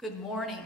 Good morning.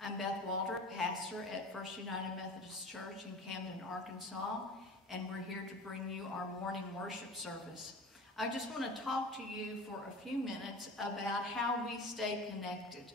I'm Beth Walter, pastor at First United Methodist Church in Camden, Arkansas, and we're here to bring you our morning worship service. I just want to talk to you for a few minutes about how we stay connected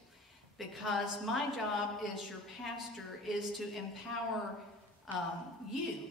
because my job as your pastor is to empower um, you,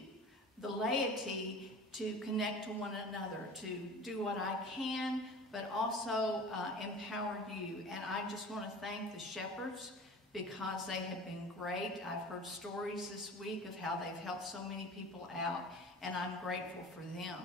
the laity, to connect to one another, to do what I can but also uh, empower you. And I just want to thank the shepherds because they have been great. I've heard stories this week of how they've helped so many people out, and I'm grateful for them.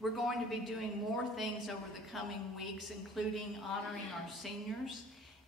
We're going to be doing more things over the coming weeks, including honoring our seniors.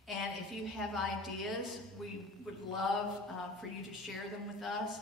And if you have ideas, we would love uh, for you to share them with us.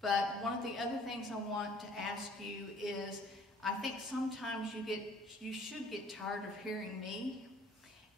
But one of the other things I want to ask you is I think sometimes you get you should get tired of hearing me.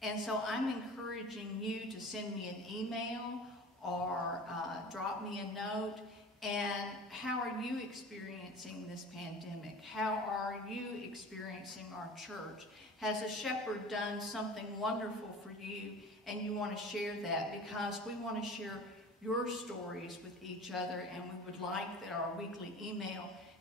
And so I'm encouraging you to send me an email or uh, drop me a note. And how are you experiencing this pandemic? How are you experiencing our church? Has a shepherd done something wonderful for you and you want to share that? Because we want to share your stories with each other and we would like that our weekly email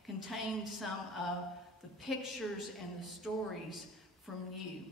contains some of the pictures and the stories from you.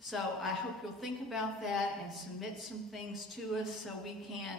So I hope you'll think about that and submit some things to us so we can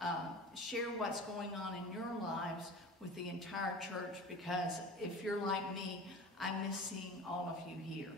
uh, share what's going on in your lives with the entire church because if you're like me, I miss seeing all of you here.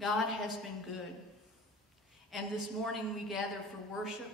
God has been good. And this morning we gather for worship.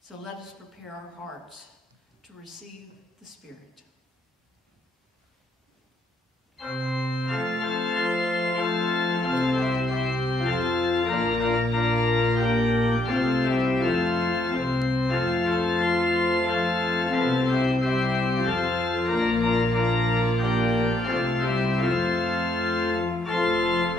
So let us prepare our hearts to receive the Spirit. Join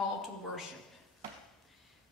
call to worship.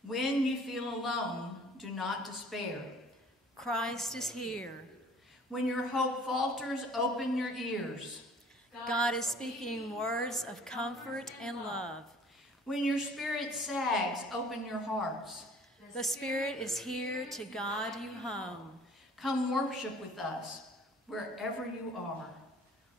When you feel alone, do not despair. Christ is here. When your hope falters, open your ears. God is speaking words of comfort and love. When your spirit sags, open your hearts. The Spirit is here to guide you home. Come worship with us wherever you are,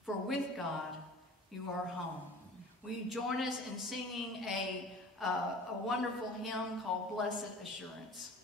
for with God you are home. Will you join us in singing a, uh, a wonderful hymn called Blessed Assurance?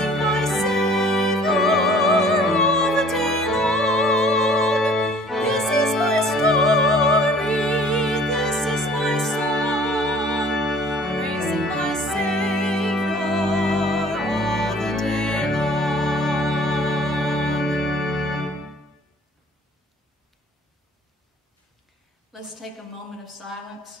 Let's take a moment of silence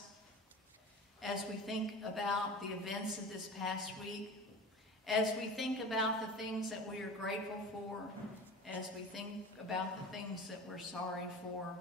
as we think about the events of this past week, as we think about the things that we are grateful for, as we think about the things that we're sorry for,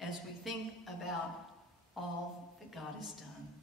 as we think about all that God has done.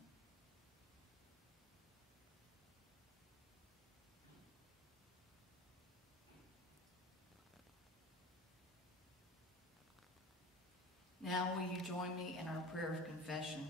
Now will you join me in our prayer of confession?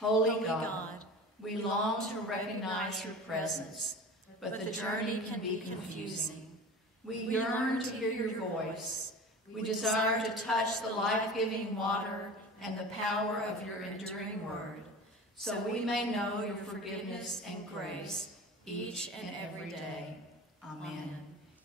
Holy, Holy God, God, we long to recognize your presence, but the journey can be confusing. We yearn to hear your voice. We desire to touch the life-giving water and the power of your enduring word, so we may know your forgiveness and grace each and every day. Amen.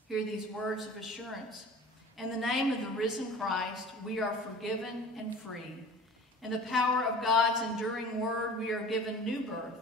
Hear these words of assurance. In the name of the risen Christ, we are forgiven and free. In the power of God's enduring word, we are given new birth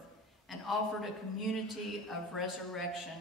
and offered a community of resurrection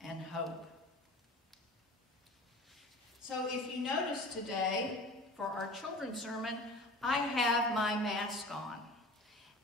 and hope. So if you notice today, for our children's sermon, I have my mask on.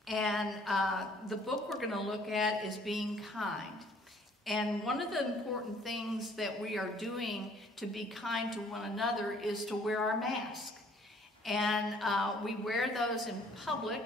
And uh, the book we're going to look at is Being Kind. And one of the important things that we are doing to be kind to one another is to wear our mask. And uh, we wear those in public.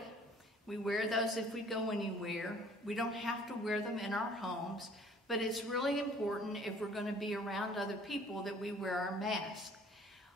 We wear those if we go anywhere. We don't have to wear them in our homes. But it's really important if we're going to be around other people that we wear our mask.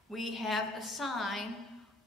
We have a sign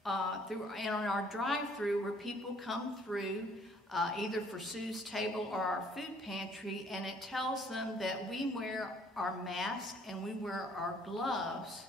uh, through and on our drive-through where people come through uh, either for Sue's table or our food pantry, and it tells them that we wear our mask and we wear our gloves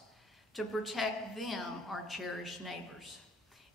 to protect them, our cherished neighbors.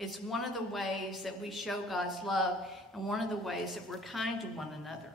It's one of the ways that we show God's love and one of the ways that we're kind to one another.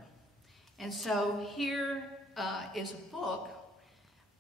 And so here uh, is a book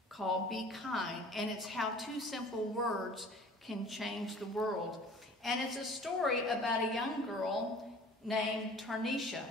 called Be Kind, and it's how two simple words can change the world. And it's a story about a young girl named Tanisha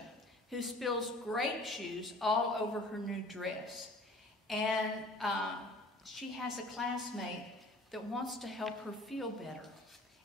who spills grape juice all over her new dress. And uh, she has a classmate that wants to help her feel better,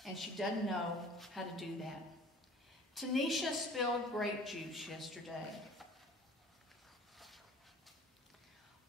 and she doesn't know how to do that. Tanisha spilled grape juice yesterday.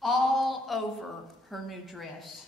All over her new dress.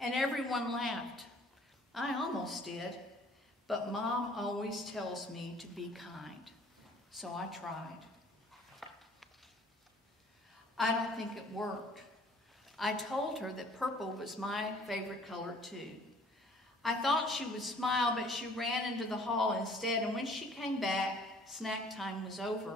And everyone laughed. I almost did. But mom always tells me to be kind, so I tried. I don't think it worked. I told her that purple was my favorite color too. I thought she would smile, but she ran into the hall instead, and when she came back, snack time was over.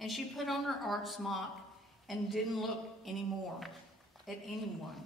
And she put on her art smock and didn't look anymore at anyone.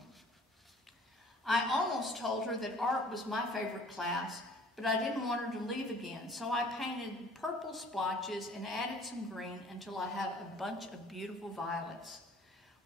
I almost told her that art was my favorite class, but I didn't want her to leave again, so I painted purple splotches and added some green until I have a bunch of beautiful violets.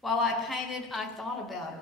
While I painted, I thought about her.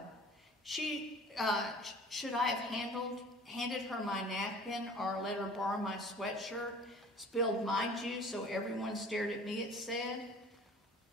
She, uh, should I have handled, handed her my napkin or let her borrow my sweatshirt, spilled my juice so everyone stared at me, it said?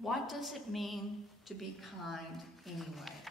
What does it mean to be kind anyway?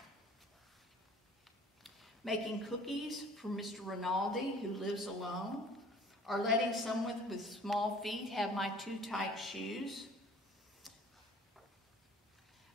making cookies for Mr. Rinaldi, who lives alone, or letting someone with small feet have my too tight shoes.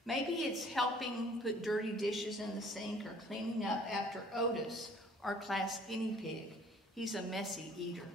Maybe it's helping put dirty dishes in the sink or cleaning up after Otis, our class guinea pig. He's a messy eater.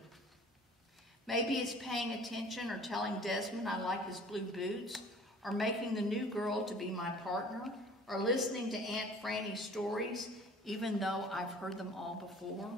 Maybe it's paying attention or telling Desmond I like his blue boots, or making the new girl to be my partner, or listening to Aunt Franny's stories even though I've heard them all before?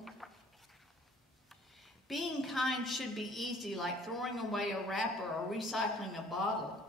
Being kind should be easy, like throwing away a wrapper or recycling a bottle,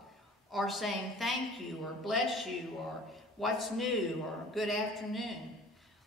or saying thank you, or bless you, or what's new, or good afternoon.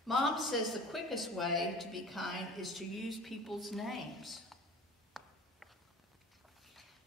Mom says the quickest way to be kind is to use people's names.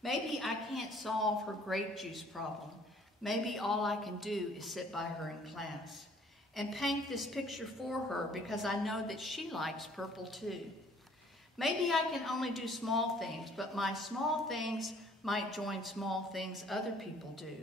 Maybe I can't solve her grape juice problem. Maybe all I can do is sit by her in class and paint this picture for her because I know that she likes purple too. Maybe I can only do small things, but my small things might join small things other people do.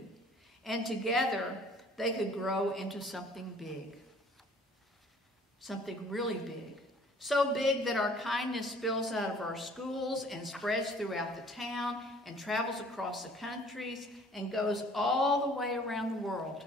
And together, they could grow into something big. Something really big. So big that our kindness spills out of our schools and spreads throughout the town and travels across the countries and goes all the way around the world.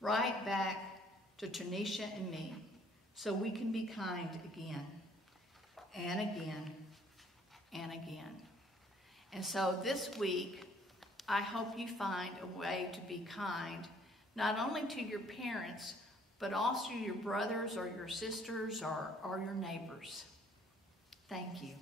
Right back to Tanisha and me, so we can be kind again and again and again. And so this week, I hope you find a way to be kind, not only to your parents, but also your brothers or your sisters or, or your neighbors. Thank you.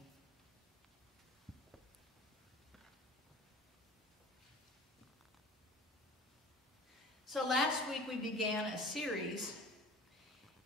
So last week we began a series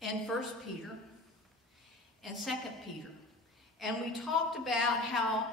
in 1 Peter and 2 Peter. And we talked about how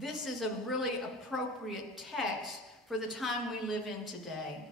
this is a really appropriate text for the time we live in today.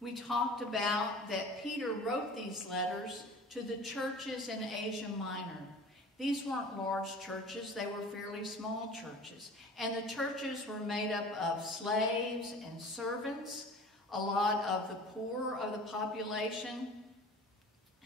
We talked about that Peter wrote these letters to the churches in Asia Minor. These weren't large churches, they were fairly small churches. And the churches were made up of slaves and servants, a lot of the poor of the population,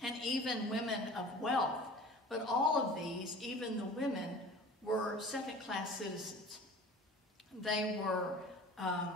and even women of wealth. But all of these, even the women, were second class citizens. They were, um,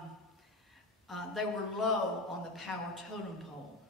uh, they were low on the power totem pole.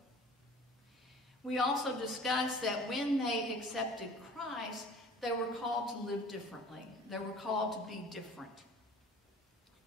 We also discussed that when they accepted Christ, they were called to live differently. They were called to be different.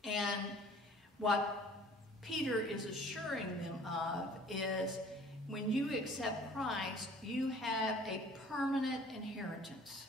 And what Peter is assuring them of is when you accept Christ, you have a permanent inheritance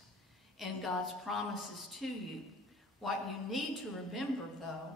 in God's promises to you. What you need to remember, though,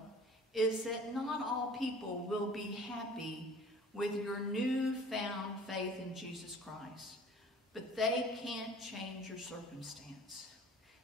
is that not all people will be happy with your newfound faith in Jesus Christ, but they can't change your circumstance.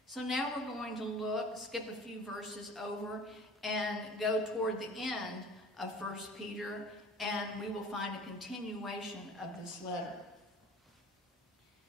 So now we're going to look, skip a few verses over, and go toward the end of 1 Peter, and we will find a continuation of this letter.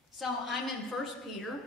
So I'm in 1 Peter,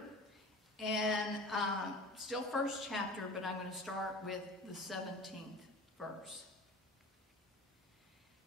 and um, still first chapter, but I'm going to start with the 17th verse.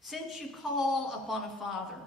Since you call upon a Father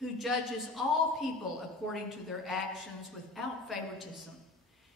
who judges all people according to their actions without favoritism,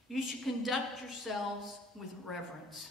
you should conduct yourselves with reverence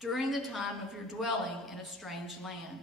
during the time of your dwelling in a strange land.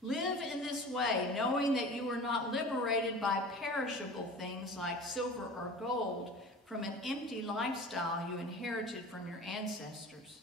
Live in this way, knowing that you are not liberated by perishable things like silver or gold from an empty lifestyle you inherited from your ancestors.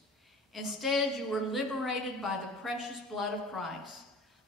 Instead, you were liberated by the precious blood of Christ,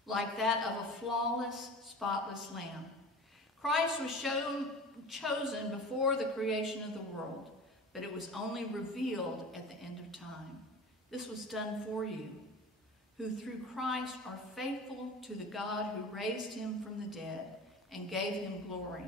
like that of a flawless, spotless lamb. Christ was shown, chosen before the creation of the world, but it was only revealed at the end of time. This was done for you, who through Christ are faithful to the God who raised him from the dead and gave him glory.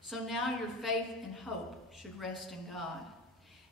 So now your faith and hope should rest in God.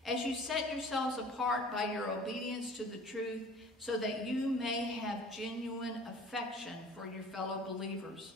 As you set yourselves apart by your obedience to the truth, so that you may have genuine affection for your fellow believers.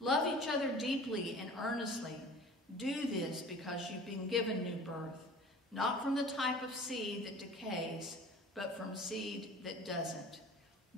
Love each other deeply and earnestly. Do this because you've been given new birth, not from the type of seed that decays, but from seed that doesn't.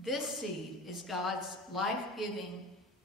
This seed is God's life-giving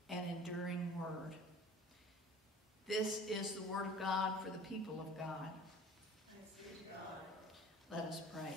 and enduring word. This is the word of God for the people of God. Let us pray.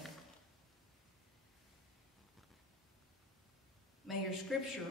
May your scripture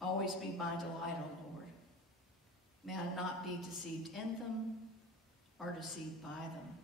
always be my delight, O Lord. May I not be deceived in them or deceived by them.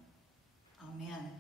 Amen.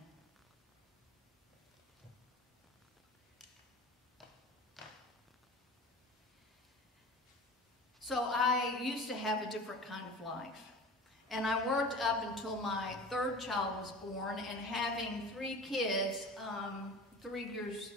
So I used to have a different kind of life. And I worked up until my third child was born, and having three kids, um, three years,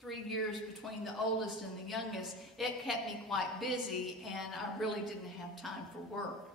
three years between the oldest and the youngest, it kept me quite busy, and I really didn't have time for work.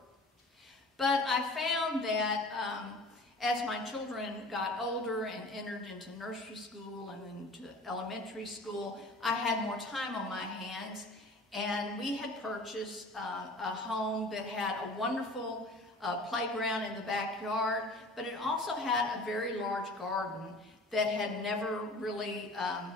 But I found that um, as my children got older and entered into nursery school and into elementary school, I had more time on my hands, and we had purchased uh, a home that had a wonderful uh, playground in the backyard, but it also had a very large garden that had never really um,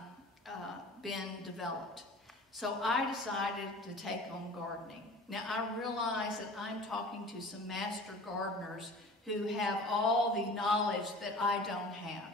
uh, been developed. So I decided to take on gardening. Now, I realize that I'm talking to some master gardeners who have all the knowledge that I don't have.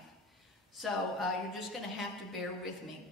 So uh, you're just going to have to bear with me.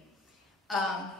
Um,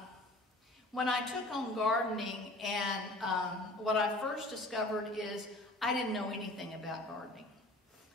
when I took on gardening, and um, what I first discovered is I didn't know anything about gardening.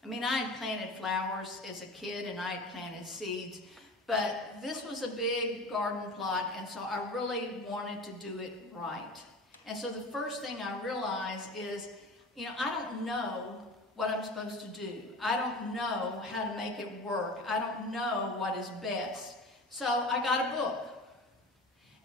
I mean, I had planted flowers as a kid and I had planted seeds, but this was a big garden plot, and so I really wanted to do it right. And so the first thing I realized is, you know, I don't know what I'm supposed to do. I don't know how to make it work. I don't know what is best. So I got a book,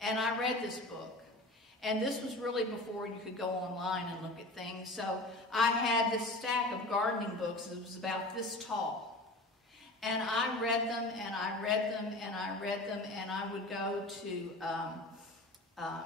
and I read this book. And this was really before you could go online and look at things. So I had this stack of gardening books. It was about this tall. And I read them and I read them and I read them and I would go to um, um,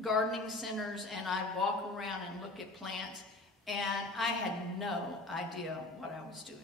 gardening centers and I'd walk around and look at plants and I had no idea what I was doing.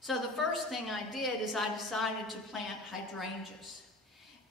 So the first thing I did is I decided to plant hydrangeas.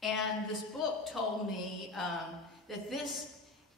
And this book told me um, that this,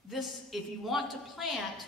this, if you want to plant,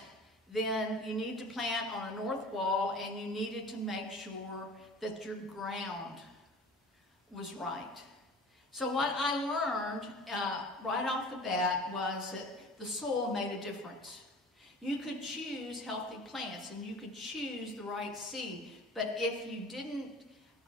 then you need to plant on a north wall and you needed to make sure that your ground was right. So what I learned uh, right off the bat was that the soil made a difference. You could choose healthy plants and you could choose the right seed, but if you didn't,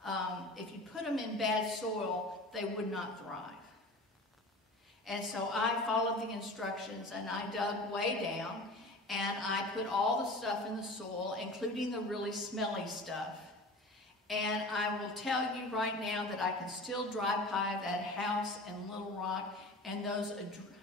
um, if you put them in bad soil, they would not thrive. And so I followed the instructions and I dug way down and I put all the stuff in the soil, including the really smelly stuff. And I will tell you right now that I can still drive by that house in Little Rock, and those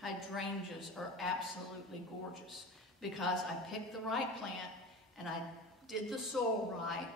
hydrangeas are absolutely gorgeous because I picked the right plant and I did the soil right,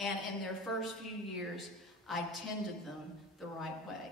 and in their first few years, I tended them the right way.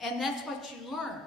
And that's what you learn.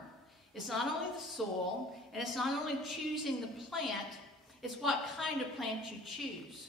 It's not only the soil, and it's not only choosing the plant, it's what kind of plant you choose.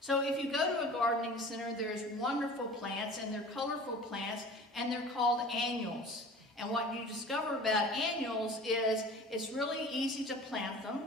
So if you go to a gardening center, there's wonderful plants, and they're colorful plants, and they're called annuals. And what you discover about annuals is it's really easy to plant them,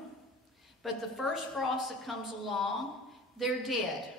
but the first frost that comes along, they're dead.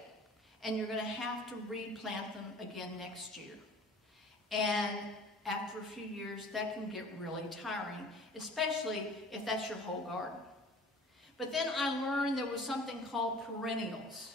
And you're going to have to replant them again next year. And after a few years, that can get really tiring, especially if that's your whole garden. But then I learned there was something called perennials.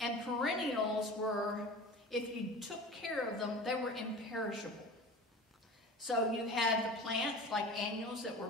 And perennials were, if you took care of them, they were imperishable. So you had the plants like annuals that were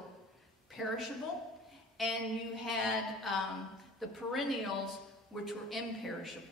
perishable, and you had um, the perennials which were imperishable.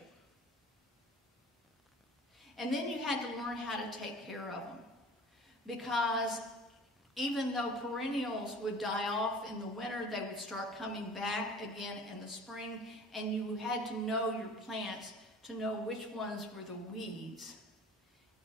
And then you had to learn how to take care of them. Because even though perennials would die off in the winter, they would start coming back again in the spring, and you had to know your plants to know which ones were the weeds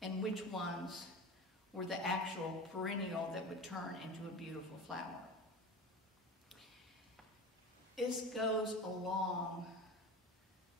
and which ones were the actual perennial that would turn into a beautiful flower. This goes along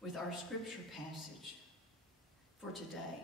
with our scripture passage for today.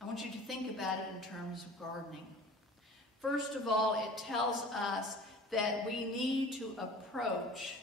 I want you to think about it in terms of gardening. First of all, it tells us that we need to approach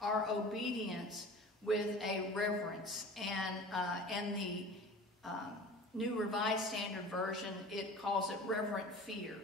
our obedience with a reverence. And, uh, and the um, New Revised Standard Version, it calls it reverent fear.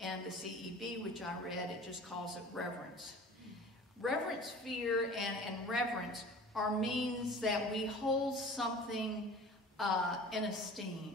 And the CEB, which I read, it just calls it reverence. Reverence, fear, and, and reverence are means that we hold something uh, in esteem.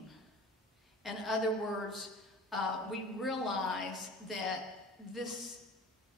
In other words, uh, we realize that this,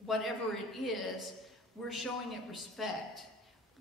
whatever it is, we're showing it respect.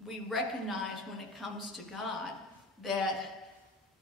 We recognize when it comes to God that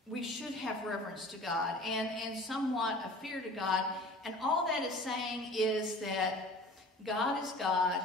we should have reverence to God and, and somewhat a fear to God. And all that is saying is that God is God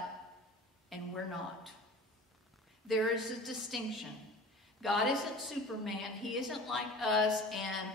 and we're not. There is a distinction. God isn't Superman. He isn't like us and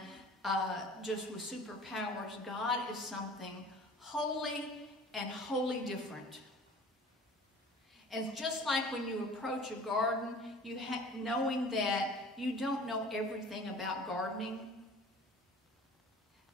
uh, just with superpowers. God is something holy and wholly different. And just like when you approach a garden, you knowing that you don't know everything about gardening,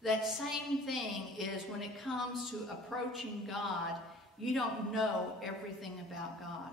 that same thing is when it comes to approaching God, you don't know everything about God.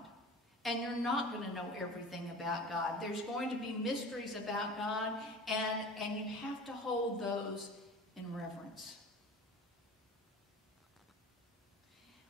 And you're not going to know everything about God. There's going to be mysteries about God, and, and you have to hold those in reverence.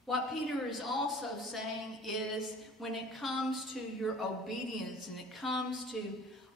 What Peter is also saying is when it comes to your obedience and it comes to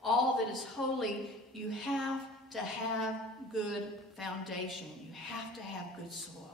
all that is holy, you have to have good foundation. You have to have good soil.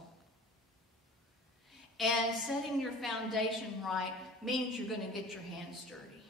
And setting your foundation right means you're going to get your hands dirty.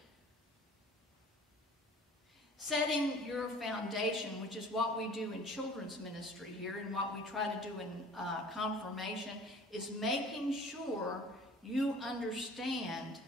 Setting your foundation, which is what we do in children's ministry here and what we try to do in uh, confirmation, is making sure you understand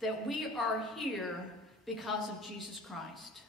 that we are here because of Jesus Christ.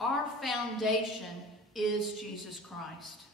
Our foundation is Jesus Christ.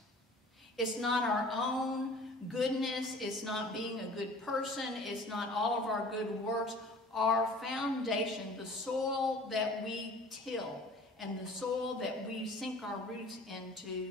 It's not our own goodness. It's not being a good person. It's not all of our good works. Our foundation, the soil that we till and the soil that we sink our roots into,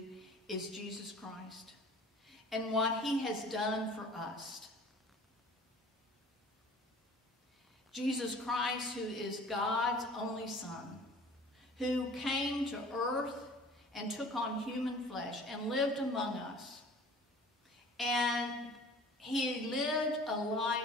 is Jesus Christ and what he has done for us. Jesus Christ, who is God's only Son who came to earth and took on human flesh and lived among us. And he lived a life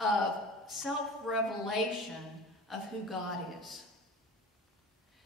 of self revelation of who God is.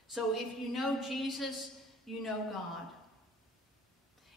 So if you know Jesus, you know God.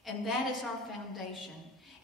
And that is our foundation.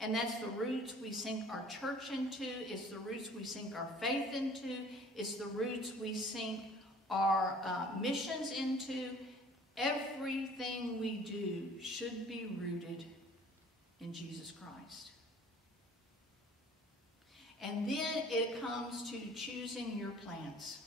And that's the roots we sink our church into. It's the roots we sink our faith into. It's the roots we sink our uh, missions into, everything we do should be rooted in Jesus Christ. And then it comes to choosing your plants.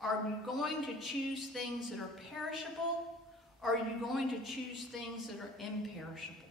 Are you going to choose things that are perishable, or are you going to choose things that are imperishable?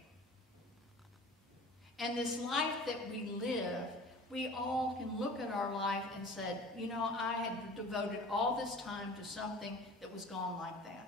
And this life that we live we all can look at our life and said, you know, I had devoted all this time to something that was gone like that.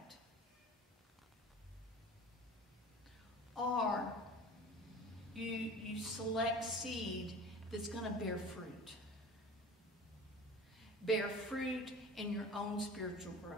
Or you, you select seed that's going to bear fruit. Bear fruit in your own spiritual growth.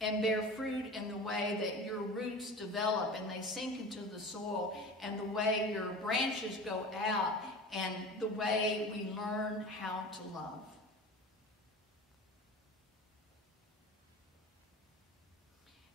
And bear fruit in the way that your roots develop and they sink into the soil, and the way your branches go out and the way we learn how to love.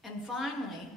And finally,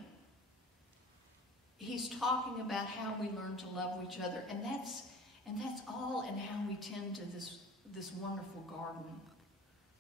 he's talking about how we learn to love each other, and that's and that's all in how we tend to this this wonderful garden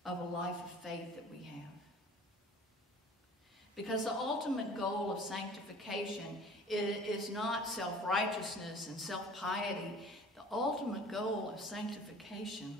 of a life of faith that we have. Because the ultimate goal of sanctification is not self-righteousness and self-piety The ultimate goal of sanctification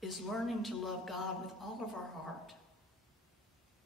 is learning to love God with all of our heart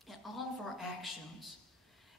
and all of our actions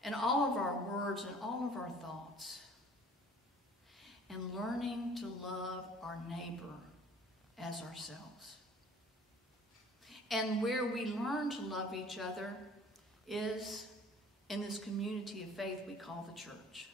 and all of our words and all of our thoughts and learning to love our neighbor as ourselves. And where we learn to love each other is in this community of faith we call the church.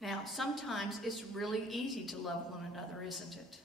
Now, sometimes it's really easy to love one another, isn't it?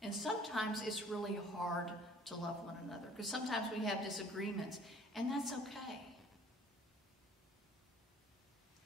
And sometimes it's really hard to love one another because sometimes we have disagreements, and that's okay.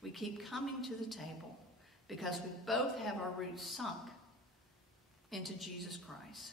We keep coming to the table because we both have our roots sunk into Jesus Christ.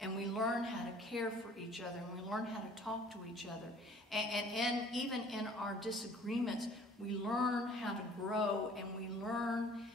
And we learn how to care for each other, and we learn how to talk to each other. And, and, and even in our disagreements, we learn how to grow and we learn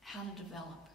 how to develop.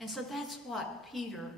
And so that's what Peter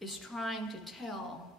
is trying to tell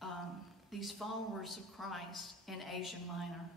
um, these followers of Christ in Asia Minor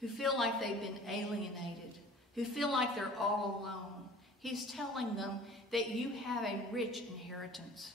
who feel like they've been alienated, who feel like they're all alone. He's telling them that you have a rich inheritance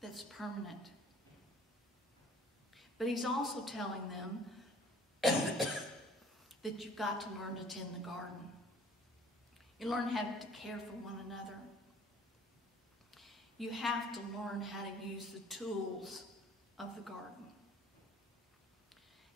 that's permanent. But he's also telling them that you've got to learn to tend the garden. You learn how to care for one another. You have to learn how to use the tools of the garden.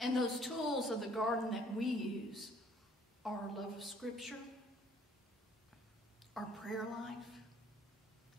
And those tools of the garden that we use are our love of Scripture, our prayer life,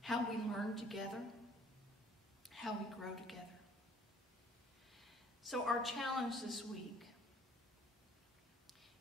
how we learn together, how we grow together. So, our challenge this week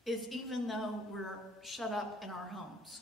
is even though we're shut up in our homes,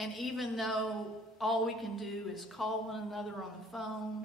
and even though all we can do is call one another on the phone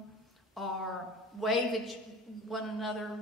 or wave at one another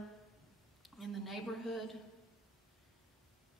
in the neighborhood,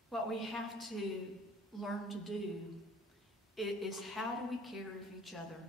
what we have to learn to do is how do we care of each other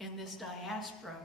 in this diaspora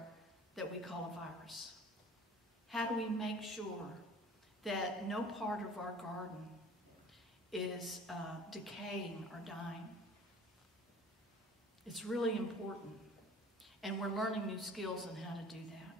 that we call a virus? How do we make sure that no part of our garden is uh, decaying or dying? It's really important. And we're learning new skills on how to do that.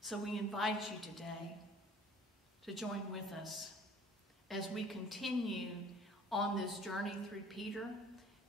So we invite you today to join with us as we continue on this journey through Peter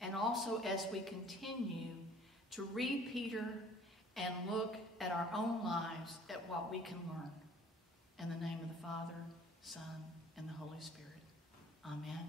and also as we continue to read Peter and look at our own lives at what we can learn. In the name of the Father, Son, and the Holy Spirit. Amen.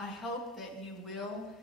I hope that you will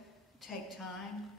take time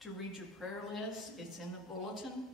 to read your prayer list. It's in the bulletin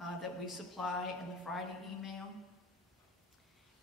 uh, that we supply in the Friday email.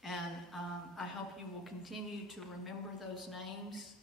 And um, I hope you will continue to remember those names.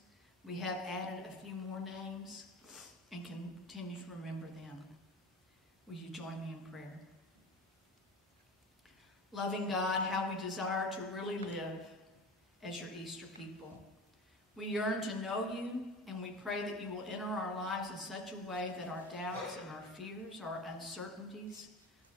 We have added a few more names and continue to remember them. Will you join me in prayer? Loving God, how we desire to really live as your Easter people. We yearn to know you, and we pray that you will enter our lives in such a way that our doubts and our fears, our uncertainties,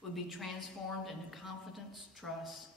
will be transformed into confidence, trust,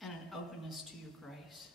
and an openness to your grace,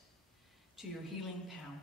to your healing power.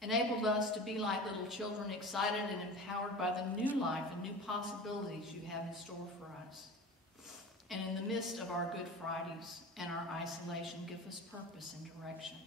Enabled us to be like little children, excited and empowered by the new life and new possibilities you have in store for us. And in the midst of our Good Fridays and our isolation, give us purpose and direction.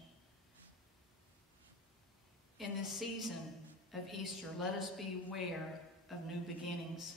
In this season of Easter, let us be aware of new beginnings.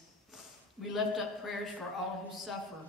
We lift up prayers for all who suffer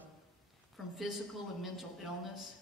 from physical and mental illness,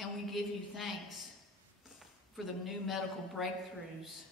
and we give you thanks for the new medical breakthroughs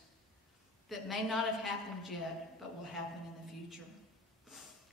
that may not have happened yet, but will happen in the future.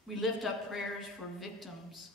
We lift up prayers for victims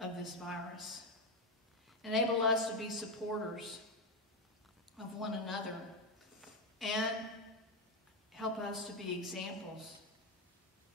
of this virus. Enable us to be supporters of one another and help us to be examples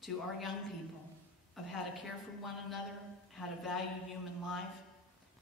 to our young people of how to care for one another, how to value human life,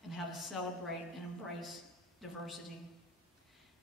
and how to celebrate and embrace diversity.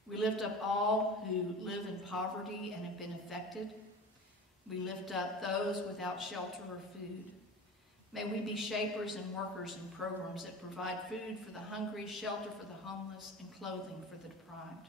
We lift up all who live in poverty and have been affected. We lift up those without shelter or food. May we be shapers and workers in programs that provide food for the hungry, shelter for the homeless, and clothing for the deprived.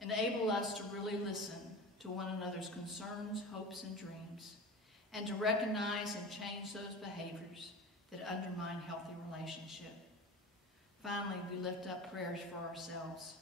Enable us to really listen to one another's concerns, hopes, and dreams, and to recognize and change those behaviors that undermine healthy relationship. Finally, we lift up prayers for ourselves.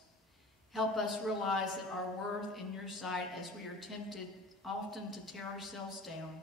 Help us realize that our worth in your sight as we are tempted often to tear ourselves down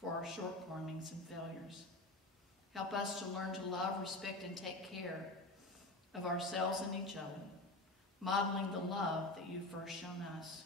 for our shortcomings and failures. Help us to learn to love, respect, and take care of ourselves and each other modeling the love that you've first shown us.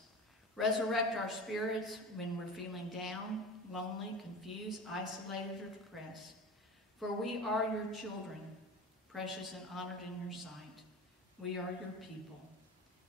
Resurrect our spirits when we're feeling down, lonely, confused, isolated, or depressed. For we are your children, precious and honored in your sight. We are your people.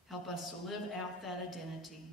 Help us to live out that identity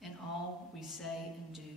in all we say and do.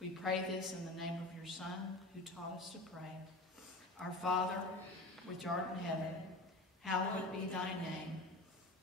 We pray this in the name of your Son, who taught us to pray. Our Father, which art in heaven, hallowed be thy name.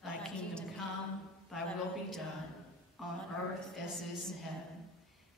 Thy kingdom come, thy will be done, on earth as it is in heaven.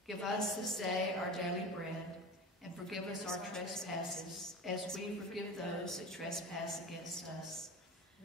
Give us this day our daily bread, and forgive us our trespasses, as we forgive those that trespass against us.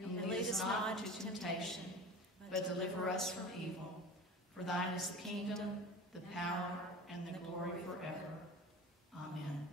And lead us not into temptation, but deliver us from evil. For thine is the kingdom, the power, and the glory forever. Amen.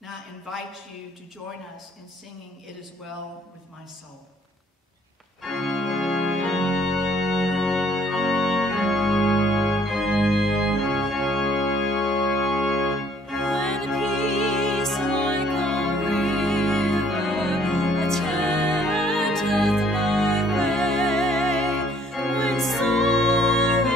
Now I invite you to join us in singing It Is Well With My Soul. Thank you.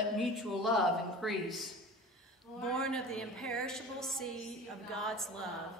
Let mutual love increase. Born of the imperishable seed of God's love,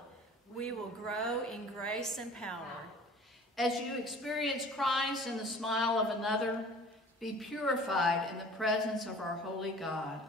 we will grow in grace and power. As you experience Christ in the smile of another, be purified in the presence of our holy God.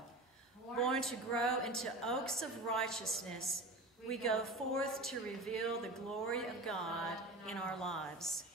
Born to grow into oaks of righteousness, we go forth to reveal the glory of God in our lives.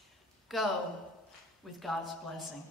Go with God's blessing.